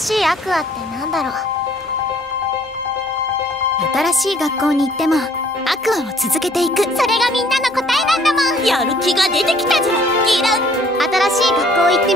新しいアクアってなんだろう？新しい学校に行ってもアクアを続けていく。それがみんなの答えなんだもん。やる気が出てきたぞギラ新しい学校行って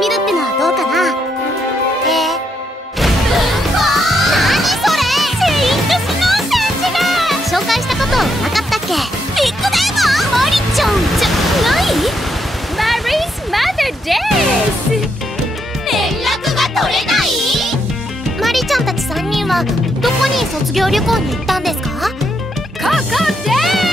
3人はどこに卒業旅行に行ったんですか？ここ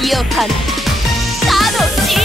でよかった楽しみ。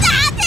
だって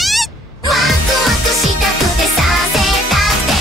ワクワクしたくてさせたくて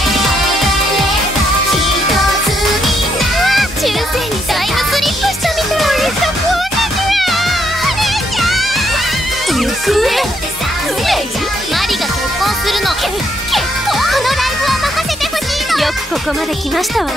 一つになって中世にタイムスリップしたみ。たいそこお姉ちゃん行方ここまで来ましたわね。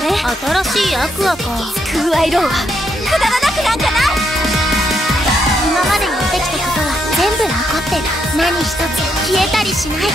新しいアクアか。空愛ローはくだらなくなんかな。い今までやってきたことは全部残ってる。何一つ消えたりしない。ラブ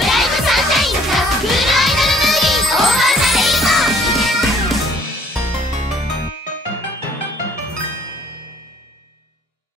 ライブサンシャイン